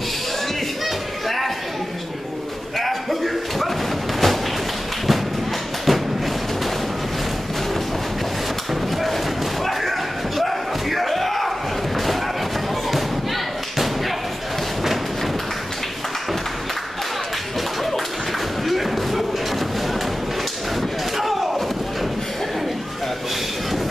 Shh.